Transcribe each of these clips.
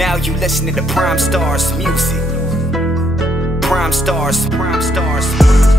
Now you listening to Prime Stars music. Prime Stars, Prime Stars.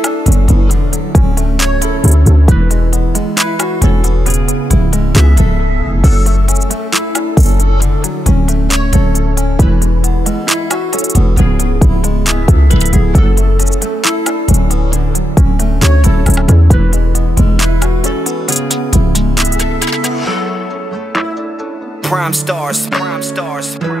Prime Stars, Prime Stars, Prime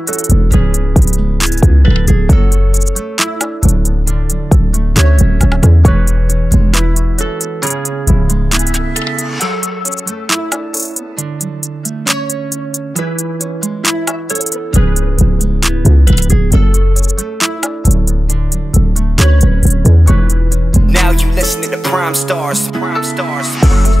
Prime Stars, Prime Stars. Prime Stars.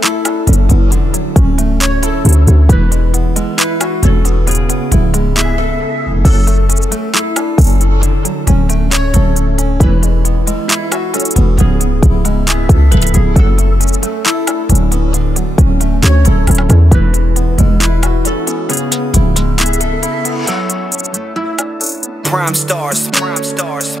Prime Stars, Prime Stars,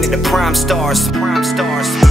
listening to Prime Stars, Prime Stars.